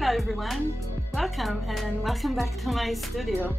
Hello everyone, welcome and welcome back to my studio.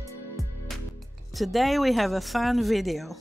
Today we have a fun video.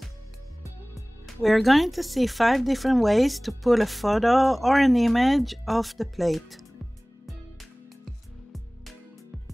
We're going to see five different ways to pull a photo or an image off the plate.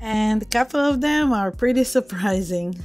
And a couple of them are pretty surprising.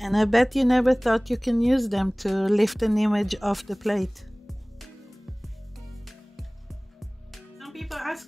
And I bet you never thought you can use them to lift an image off the plate.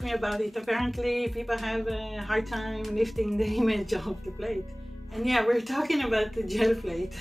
Me about it. Apparently people have a hard time lifting the image off the plate. And yeah, we're talking about the gel plate.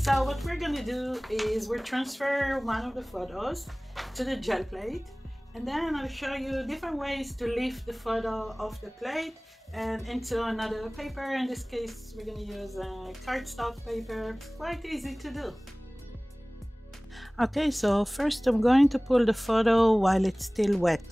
So what we're gonna do is we'll transfer one of the photos to the gel plate and then I'll show you different ways to lift the photo off the plate and into another paper. In this case, we're gonna use a cardstock paper. It's quite easy to do. Okay, so first I'm going to pull the photo while it's still wet.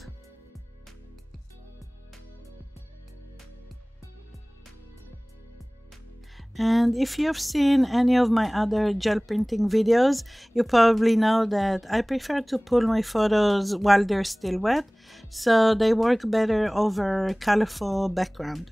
And if you've seen any of my other gel printing videos, you probably know that I prefer to pull my photos while they're still wet, so they work better over colorful background.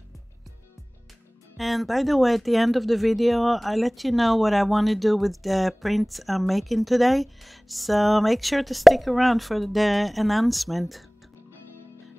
And by the way, at the end of the video, I'll let you know what I want to do with the prints I'm making today, so make sure to stick around for the announcement.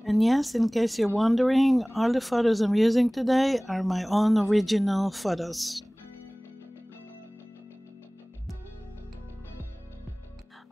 And yes, in case you're wondering, all the photos I'm using today are my own original photos.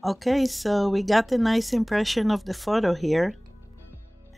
Okay, so we got a nice impression of the photo here.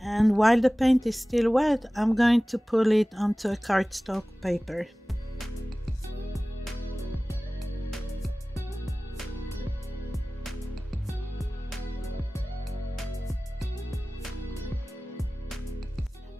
And while the paint is still wet, I'm going to pull it onto a cardstock paper.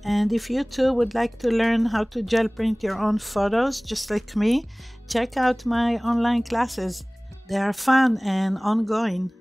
And if you too would like to learn how to gel print your own photos just like me, check out my online classes. They are fun and ongoing.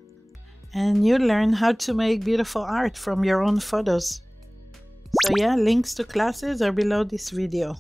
And you learn how to make beautiful art from your own photos. So yeah, links to classes are below this video.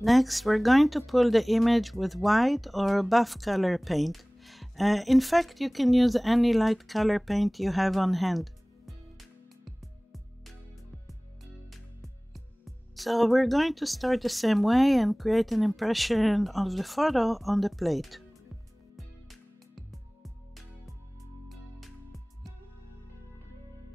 Next, we're going to pull the image with white or buff color paint. Uh, in fact, you can use any light color paint you have on hand. So we're going to start the same way and create an impression of the photo on the plate.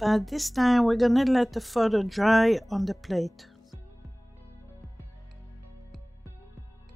but this time we're gonna let the photo dry on the plate.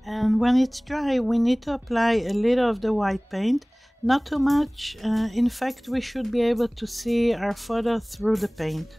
And when it's dry, we need to apply a little of the white paint, not too much. Uh, in fact, we should be able to see our photo through the paint.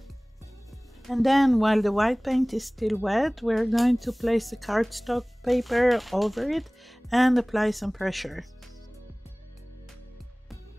And then while the white paint is still wet, we're going to place the cardstock paper over it and apply some pressure.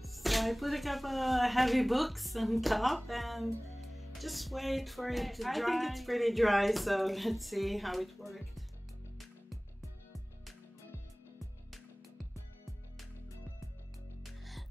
So I put a couple of heavy books on top and just wait for it to dry. I think it's pretty dry, so let's see how it worked.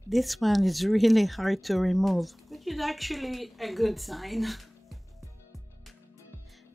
This one is really hard to remove. Which is actually a good sign.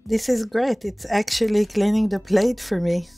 This is great. It's actually cleaning the plate for me.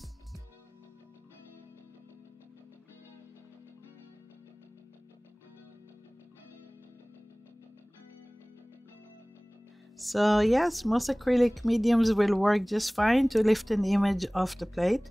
So yes, most acrylic mediums will work just fine to lift an image off the plate.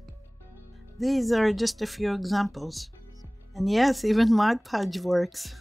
These are just a few examples. And yes, even Mod Podge works.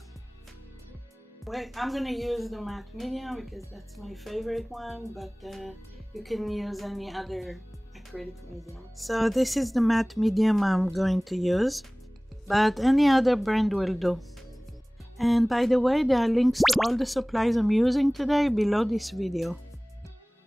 Wait, I'm gonna use the matte medium because that's my favorite one, but uh, you can use any other acrylic medium. So this is the matte medium I'm going to use, but any other brand will do. And by the way, there are links to all the supplies I'm using today below this video.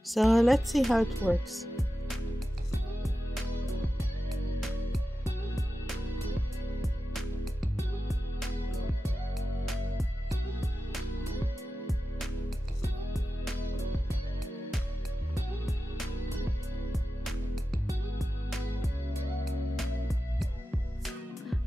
So let's see how it works.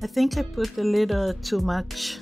I think I put a little too much,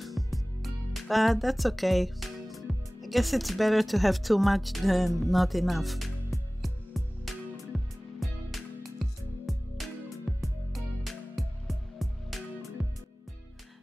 but that's okay. I guess it's better to have too much than not enough.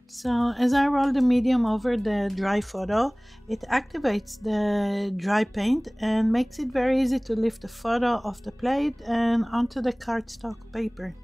So as I roll the medium over the dry photo, it activates the dry paint and makes it very easy to lift the photo off the plate and onto the cardstock paper.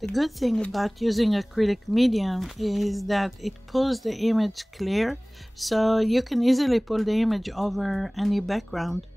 The good thing about using acrylic medium is that it pulls the image clear, so you can easily pull the image over any background.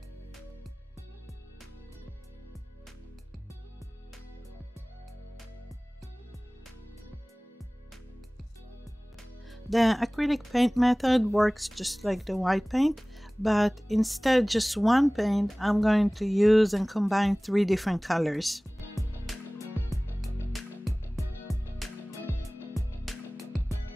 The acrylic paint method works just like the white paint, but instead just one paint, I'm going to use and combine three different colors.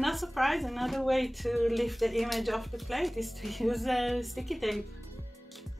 Not surprised, another way to lift the image off the plate is to use a sticky tape.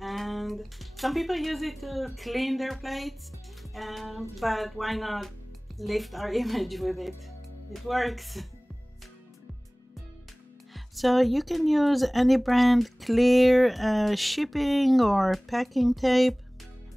And some people use it to clean their plates, um, but why not lift our image with it? It works. So you can use any brand clear uh, shipping or packing tape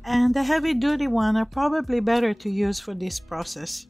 and the heavy duty one are probably better to use for this process.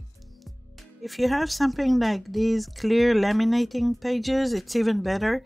If you have something like these clear laminating pages, it's even better,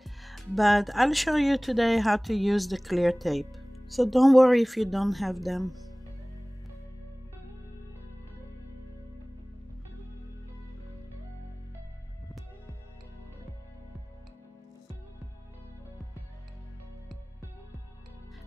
but I'll show you today how to use the clear tape. So don't worry if you don't have them.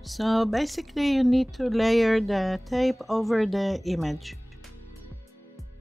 So basically you need to layer the tape over the image.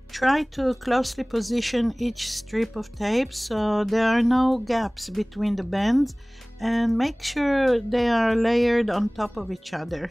Try to closely position each strip of tape so there are no gaps between the bands and make sure they are layered on top of each other.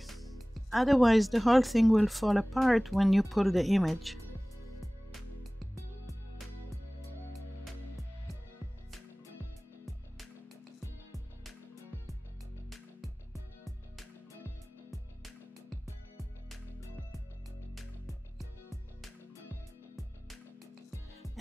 Otherwise the whole thing will fall apart when you pull the image.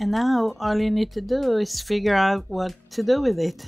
And now all you need to do is figure out what to do with it.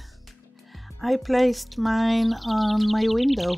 I placed mine on my window.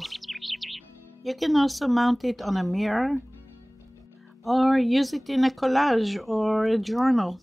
You can also mount it on a mirror or use it in a collage or a journal.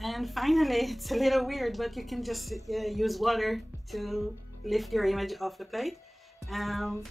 And finally, it's a little weird, but you can just uh, use water to lift your image off the plate. Um,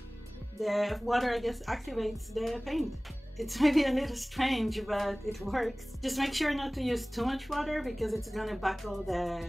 the water I guess activates the paint. It's maybe a little strange, but it works. Just make sure not to use too much water because it's gonna buckle the,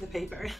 the paper.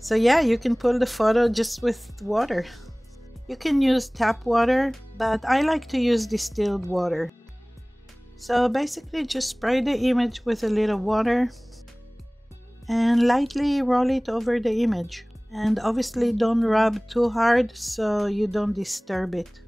So yeah, you can pull the photo just with water. You can use tap water, but I like to use distilled water. So basically just spray the image with a little water and lightly roll it over the image and obviously don't rub too hard so you don't disturb it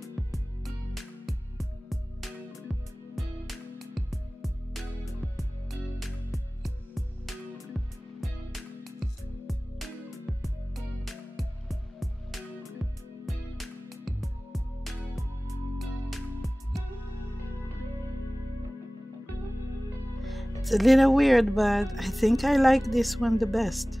It's a little weird, but I think I like this one the best.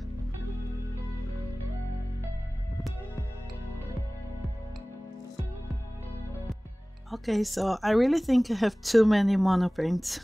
Okay, so I really think I have too many monoprints.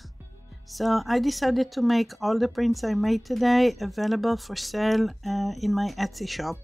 So I decided to make all the prints I made today available for sale uh, in my Etsy shop.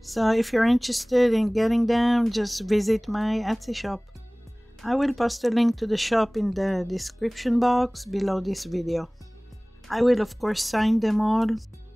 So if you're interested in getting them, just visit my Etsy shop. I will post a link to the shop in the description box below this video. I will of course sign them all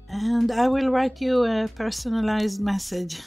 and I will write you a personalized message.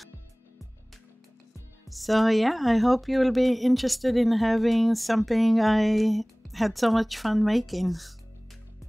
So yeah, I hope you will be interested in having something I had so much fun making.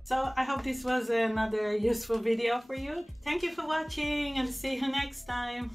So I hope this was another useful video for you. Thank you for watching and see you next time.